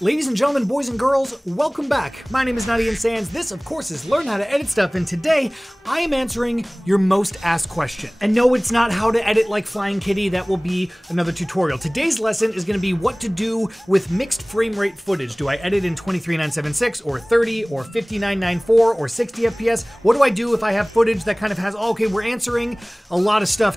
Ladies and gentlemen, boys and girls, welcome back. My name is Nadian Sands. This, of course, is Learn How to Edit Stuff, and today I am answering your most asked question. And no, it's not how to edit like Flying Kitty, that will be another tutorial. Today's lesson is gonna be what to do with mixed frame rate footage. Do I edit in 23976 or 30 or 5994 or 60 FPS? What do I do if I have footage that kind of has, oh, okay, we're answering a lot of stuff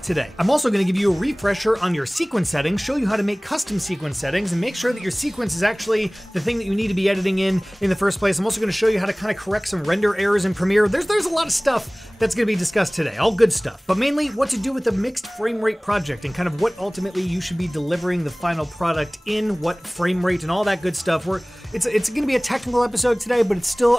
today. I'm also gonna give you a refresher on your sequence settings, show you how to make custom sequence settings, and make sure that your sequence is actually the thing that you need to be editing in in the first place. I'm also going to show you how to kind of correct some render errors in Premiere. There's there's a lot of stuff that's going to be discussed today, all good stuff. But mainly what to do with a mixed frame rate project and kind of what ultimately you should be delivering the final product in, what frame rate and all that good stuff. We're it's it's going to be a technical episode today, but it's still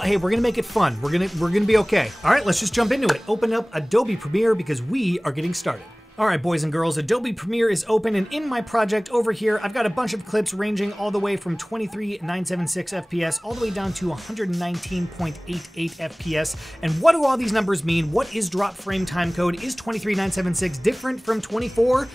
hey, we're going to make it fun. We're going to we're going to be okay. All right, let's just jump into it. Open up Adobe Premiere because we are getting started. All right, boys and girls, Adobe Premiere is open, and in my project over here, I've got a bunch of clips ranging all the way from 23976 FPS all the way down to 119.88 FPS. And what do all these numbers mean? What is drop frame time code? Is 23976 different from 24?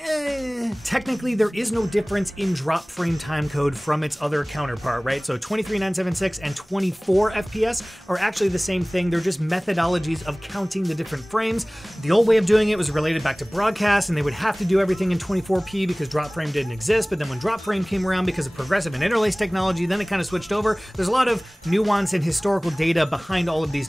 Eh, technically there is no difference in drop frame time code from its other counterpart, right? So 23976 and 24 FPS are actually the same thing. They're just methodologies of counting the different frames. The old way of doing it was related back to broadcast, and they would have to do everything in 24p because drop frame didn't exist. But then when drop frame came around because of progressive and interlace technology, then it kind of switched over. There's a lot of nuance and historical data behind all of these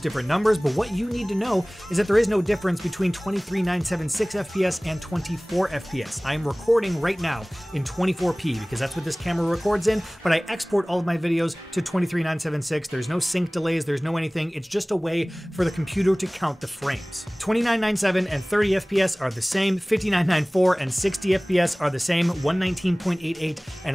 different numbers, but what you need to know is that there is no difference between 23976 FPS and 24 FPS. I'm recording right now in 24p because that's what this camera records in, but I export all of my videos to 23976. There's no sync delays, there's no anything. It's just a way for the computer to count the frames. 2997 and 30 FPS are the same, 5994 and 60 FPS are the same, 119.88 and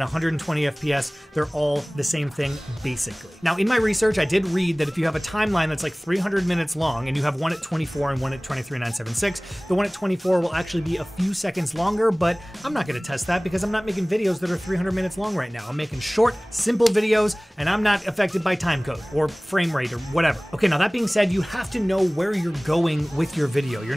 120 FPS, they're all the same thing basically. Now in my research, I did read that if you have a timeline that's like 300 minutes long and you have one at 24 and one at 23976, the one at 24 will actually be a few seconds longer longer, but I'm not gonna test that because I'm not making videos that are 300 minutes long right now. I'm making short, simple videos, and I'm not affected by timecode or frame rate or whatever. Okay, now that being said, you have to know where you're going with your video. You're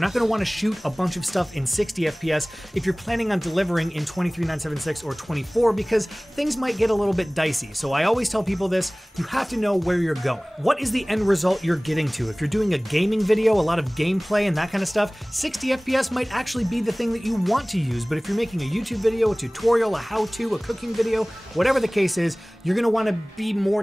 not gonna wanna shoot a bunch of stuff in 60 FPS if you're planning on delivering in 23976 or 24 because things might get a little bit dicey. So I always tell people this, you have to know where you're going. What is the end result you're getting to? If you're doing a gaming video, a lot of gameplay and that kind of stuff, 60 FPS might actually be the thing that you want to use use, but if you're making a YouTube video, a tutorial, a how-to, a cooking video, whatever the case is, you're gonna wanna be more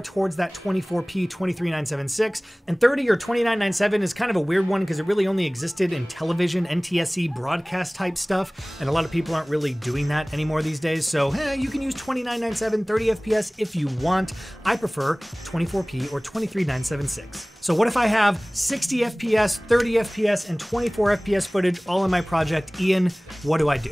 towards that 24p 23976. And 30 or 2997 is kind of a weird one because it really only existed in television, NTSC broadcast type stuff, and a lot of people aren't really doing that anymore these days. So eh, you can use 2997, 30 FPS if you want. I prefer 24p or 23976. So what if I have 60 FPS, 30 FPS, and 24 FPS footage all in my project? Ian, what do I do?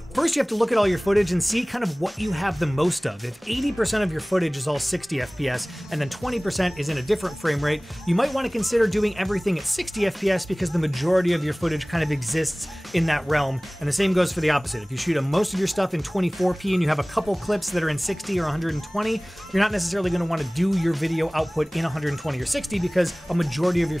First, you have to look at all your footage and see kind of what you have the most of. If 80% of your footage is all 60 FPS and then 20% is in a different frame rate, you might want to consider doing everything at 60 FPS because the majority of your footage kind of exists in that realm. And the same goes for the opposite. If you shoot most of your stuff in 24p and you have a couple clips that are in 60 or 120, you're not necessarily going to want to do your video output in 120 or 60 because a majority of your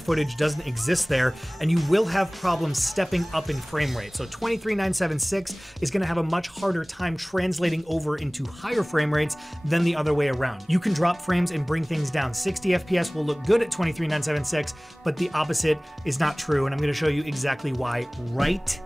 footage doesn't exist there and you will have problems stepping up in frame rate. So 23976 is going to have a much harder time translating over into higher frame rates than the other way around. You can drop frames and bring things down. 60 FPS will look good at 23976, but the opposite is not true, and I'm going to show you exactly why right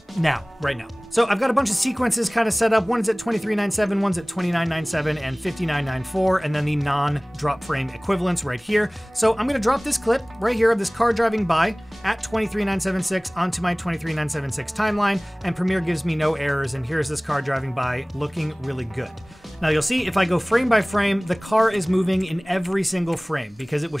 now, right now. So I've got a bunch of sequences kind of set up. One's at 2397, one's at 2997 and 5994, and then the non-drop frame equivalents right here. So I'm gonna drop this clip right here of this car driving by at 23976 onto my 23976 timeline, and Premiere gives me no errors, and here's this car driving by looking really good. Now you'll see if I go frame by frame, the car is moving in every single frame because it was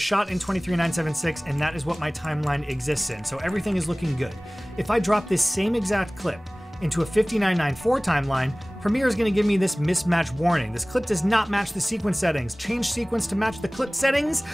shot in 23976 and that is what my timeline exists in. So everything is looking good. If I drop this same exact clip into a 5994 timeline, Premiere is going to give me this mismatch warning. This clip does not match the sequence settings. Change sequence to match the clip settings.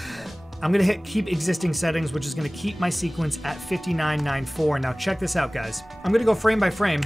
I'm gonna hit keep existing settings, which is gonna keep my sequence at 5994. Now check this out, guys. I'm gonna go frame by frame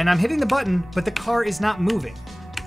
and I'm hitting the button, but the car is not moving.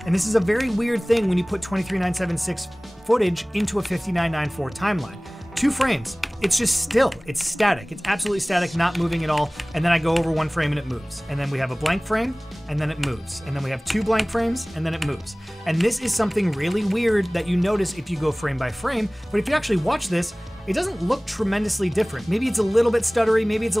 And this is a very weird thing when you put 23976 footage into a 5994 timeline. Two frames, it's just still. It's static. It's absolutely static, not moving at all. And then I go over one frame and it moves. And then we have a blank frame and then it moves. And then we have two blank frames and then it moves. And this is something really weird that you notice if you go frame by frame. But if you actually watch this, it doesn't look tremendously different. Maybe it's a little bit stuttery, maybe it's a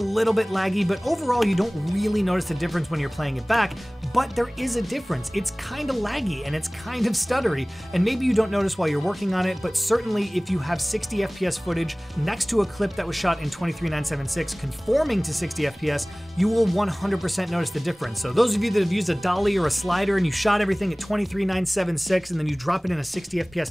little bit laggy, but overall you don't really notice the difference when you're playing it back. But there is a difference. It's kind of laggy and it's kind of stuttery, and maybe you don't notice while you're working on it, but certainly if you have 60 FPS footage next to a clip that was shot in 23976 conforming to 60 FPS, you will 100% notice the difference. So those of you that have used a dolly or a slider and you shot everything at 23976 and then you drop it in a 60 FPS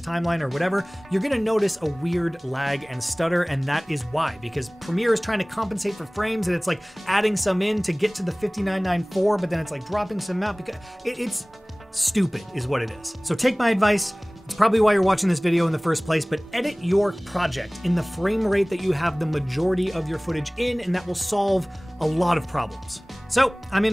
timeline or whatever, you're gonna notice a weird lag and stutter, and that is why, because Premiere is trying to compensate for frames and it's like adding some in to get to the 5994, but then it's like dropping some out because it, it's stupid, is what it is. So take my advice. It's probably why you're watching this video in the first place, but edit your project in the frame rate that you have the majority of your footage in, and that will solve a lot of problems. So I'm in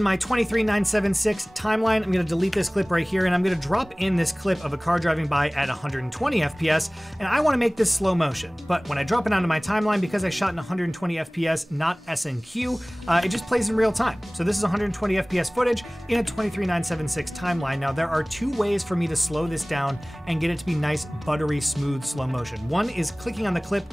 my 23976 timeline. I'm gonna delete this clip right here and I'm gonna drop in this clip of a car driving by at 120 FPS and I wanna make this slow motion. But when I drop it onto my timeline, because I shot in 120 FPS, not S&Q, uh, it just plays in real time. So this is 120 FPS footage in a 23976 timeline. Now there are two ways for me to slow this down and get it to be nice, buttery, smooth slow motion. One is clicking on the clip,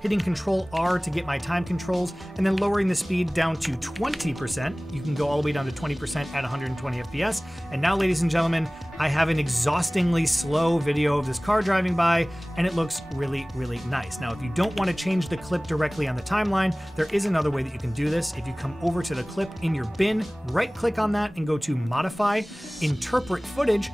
hitting Control R to get my time controls, and then lowering the speed down to 20%. You can go all the way down to 20% at 120 FPS. And now, ladies and gentlemen, I have an exhaustingly slow video of this car driving by, and it looks really, really nice. Now, if you don't want to change the clip directly on the timeline, there is another way that you can do this. If you come over to the clip in your bin, right click on that and go to Modify, Interpret Footage,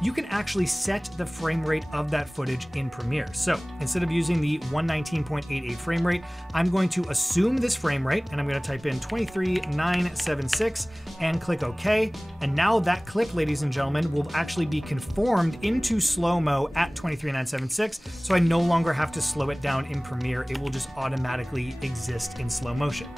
you can actually set the frame rate of that footage in Premiere. So instead of using the 119.88 frame rate, I'm going to assume this frame rate and I'm going to type in 23976 and click OK. And now that clip, ladies and gentlemen, will actually be conformed into slow-mo at 23976. So I no longer have to slow it down in Premiere. It will just automatically exist in slow motion.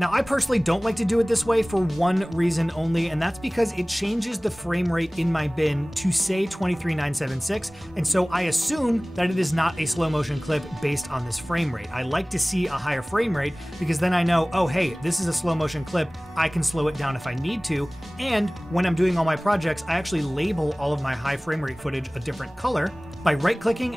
Now, I personally don't like to do it this way for one reason only, and that's because it changes the frame rate in my bin to say 23976, and so I assume that it is not a slow motion clip based on this frame rate. I like to see a higher frame rate because then I know, oh, hey, this is a slow motion clip. I can slow it down if I need to. And when I'm doing all my projects, I actually label all of my high frame rate footage a different color by right clicking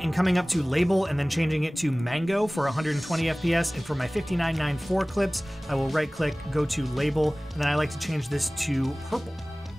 and coming up to label and then changing it to mango for 120 FPS. And for my 5994 clips, I will right click, go to label, and then I like to change this to purple.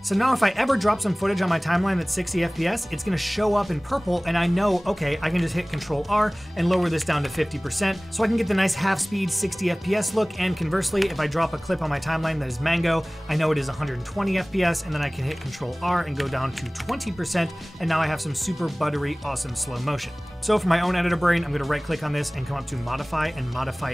So now if I ever drop some footage on my timeline that's 60 FPS, it's gonna show up in purple and I know, okay, I can just hit Control R and lower this down to 50% so I can get the nice half speed 60 FPS look. And conversely, if I drop a clip on my timeline that is Mango, I know it is 120 FPS and then I can hit Control R and go down to 20% and now I have some super buttery, awesome slow motion. So for my own editor brain, I'm gonna right click on this and come up to modify and modify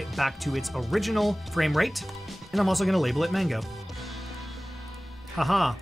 it back to its original frame rate. And I'm also gonna label it Mango. Haha.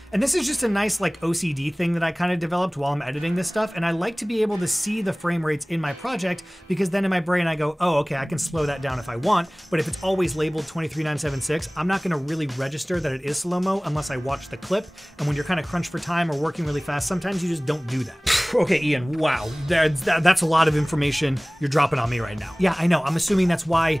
And this is just a nice like OCD thing that I kind of developed while I'm editing this stuff. And I like to be able to see the frame rates in my project because then in my brain I go, oh, okay, I can slow that down if I want. But if it's always labeled 23976, I'm not gonna really register that it is slow-mo unless I watch the clip. And when you're kind of crunched for time or working really fast, sometimes you just don't do that. okay, Ian, wow, that's, that's a lot of information you're dropping on me right now. Yeah, I know, I'm assuming that's why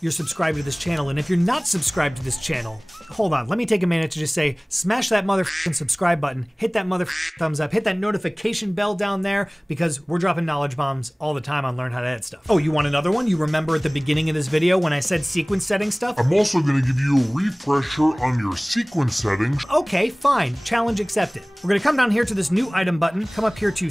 you're subscribed to this channel. And if you're not subscribed to this channel, hold on, let me take a minute to just say, smash that motherfucking subscribe button, hit that mother thumbs up, hit that notification bell down there because we're dropping knowledge bombs all the time on Learn How to Edit Stuff. Oh, you want another one? You remember at the beginning of this video when I said sequence setting stuff? I'm also going to give you a refresher on your sequence settings. Okay, fine. Challenge accepted. We're going to come down here to this new item button, come up here to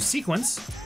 sequence,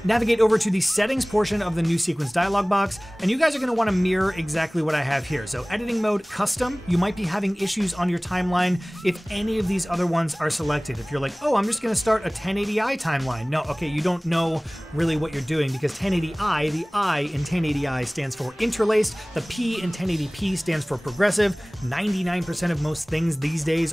navigate over to the settings portion of the new sequence dialog box, and you guys are going to want to mirror exactly what I have here. So editing mode custom, you might be having issues on your timeline if any of these other ones are selected. If you're like, oh, I'm just gonna start a 1080i timeline. No, okay, you don't know really what you're doing because 1080i, the I in 1080i stands for interlaced, the P in 1080p stands for progressive. 99% of most things these days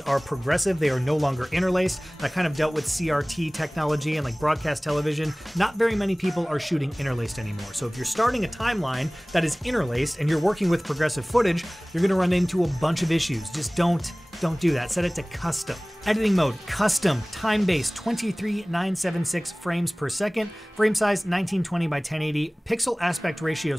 are progressive, they are no longer interlaced. I kind of dealt with CRT technology and like broadcast television. Not very many people are shooting interlaced anymore. So if you're starting a timeline that is interlaced and you're working with progressive footage, you're gonna run into a bunch of issues. Just don't don't do that. Set it to custom. Editing mode, custom, time based, 23976 frames per second, frame size 1920 by 1080, pixel aspect ratio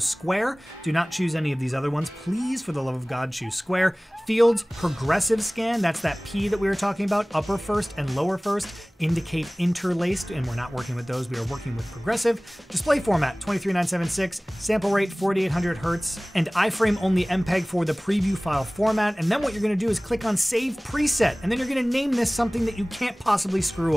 square. Do not choose any of these other ones. Please, for the love of God, choose square. Fields, progressive scan, that's that P that we were talking about, upper first and lower first, indicate interlaced, and we're not working with those, we are working with progressive. Display format, 23976, sample rate 4800 hertz, and iframe only MPEG for the preview file format. And then what you're gonna do is click on Save Preset, and then you're gonna name this something that you can't possibly screw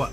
up.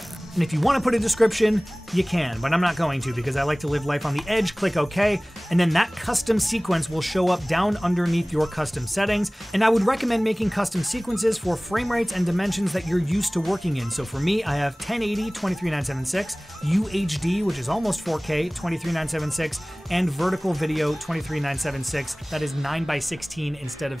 And if you want to put a description, you can, but I'm not going to because I like to live life on the edge. Click OK, and then that custom sequence will show up down underneath your custom settings. And I would recommend making custom sequences for frame rates and dimensions that you're used to working in. So for me, I have 1080 23976, UHD, which is almost 4K 23976, and vertical video 23976. That is 9 by 16 instead of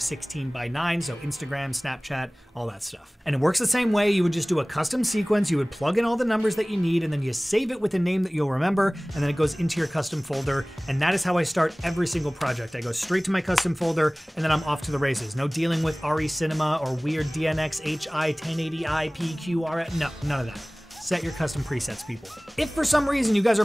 16 by 9. So Instagram, Snapchat, all that stuff. And it works the same way. You would just do a custom sequence. You would plug in all the numbers that you need, and then you save it with a name that you'll remember, and then it goes into your custom folder. And that is how I start every single project. I go straight to my custom folder, and then I'm off to the races. No dealing with ARRI Cinema or weird DNX HI 1080i PQR. No, none of that set your custom presets, people. If for some reason you guys are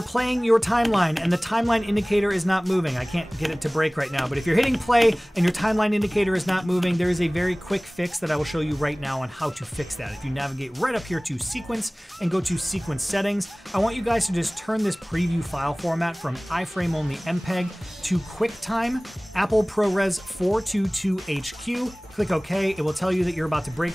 playing your timeline and the timeline indicator is not moving, I can't get it to break right now, but if you're hitting play and your timeline indicator is not moving, there is a very quick fix that I will show you right now on how to fix that. If you navigate right up here to sequence and go to sequence settings, I want you guys to just turn this preview file format from iframe only MPEG to QuickTime Apple ProRes 422HQ. Click OK. It will tell you that you're about to break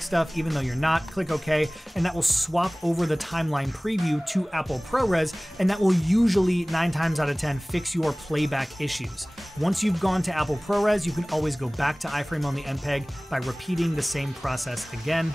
stuff even though you're not. Click OK, and that will swap over the timeline preview to Apple ProRes, and that will usually, nine times out of 10, fix your playback issues. Once you've gone to Apple ProRes, you can always go back to iframe on the MPEG by repeating the same process again,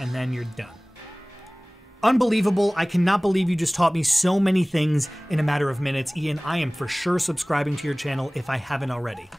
and then you're done. Unbelievable. I cannot believe you just taught me so many things in a matter of minutes. Ian, I am for sure subscribing to your channel if I haven't already.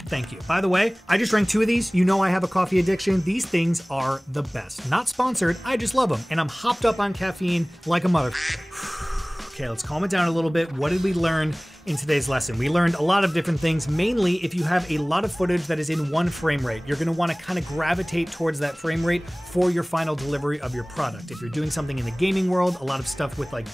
Thank you. By the way, I just drank two of these. You know I have a coffee addiction. These things are the best. Not sponsored, I just love them. And I'm hopped up on caffeine like a mother. okay, let's calm it down a little bit. What did we learn in today's lesson. We learned a lot of different things, mainly if you have a lot of footage that is in one frame rate, you're gonna wanna kind of gravitate towards that frame rate for your final delivery of your product. If you're doing something in the gaming world, a lot of stuff with like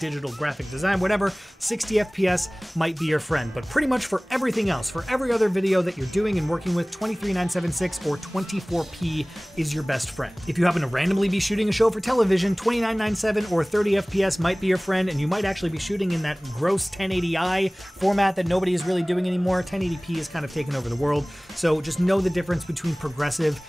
digital graphic design, whatever, 60 FPS might be your friend. But pretty much for everything else, for every other video that you're doing and working with, 23976 or 24p is your best friend. If you happen to randomly be shooting a show for television, 2997 or 30 FPS might be your friend, and you might actually be shooting in that gross 1080i format that nobody is really doing anymore. 1080p has kind of taken over the world, so just know the difference between progressive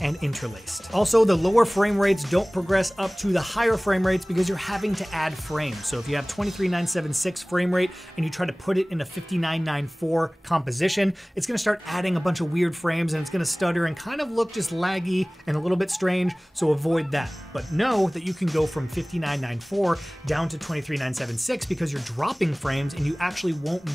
and interlaced. Also, the lower frame rates don't progress up to the higher frame rates because you're having to add frames. So if you have 23976 frame rate and you try to put it in a 5994 composition, it's gonna start adding a bunch of weird frames and it's gonna stutter and kind of look just laggy and a little bit strange, so avoid that. But know that you can go from 5994 down to 23976 because you're dropping frames and you actually won't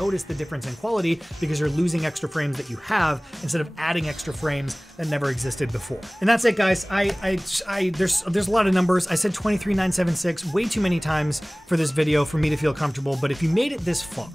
notice the difference in quality because you're losing extra frames that you have instead of adding extra frames that never existed before. And that's it, guys. I, I, I there's there's a lot of numbers. I said 23976 way too many times for this video for me to feel comfortable. But if you made it this far,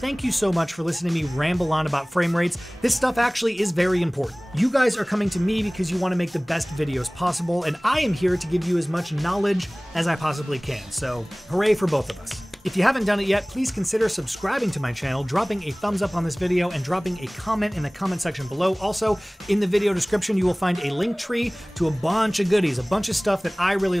thank you so much for listening to me ramble on about frame rates. This stuff actually is very important. You guys are coming to me because you want to make the best videos possible, and I am here to give you as much knowledge as I possibly can. So, hooray for both of us. If you haven't done it yet, please consider subscribing to my channel, dropping a thumbs up on this video, and dropping a comment in the comment section below. Also, in the video description, you will find a Linktree to a bunch of goodies, a bunch of stuff that I really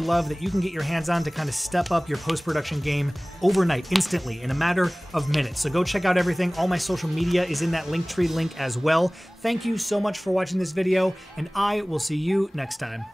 love that you can get your hands on to kind of step up your post-production game overnight, instantly, in a matter of minutes. So go check out everything. All my social media is in that Linktree link as well. Thank you so much for watching this video, and I will see you next time.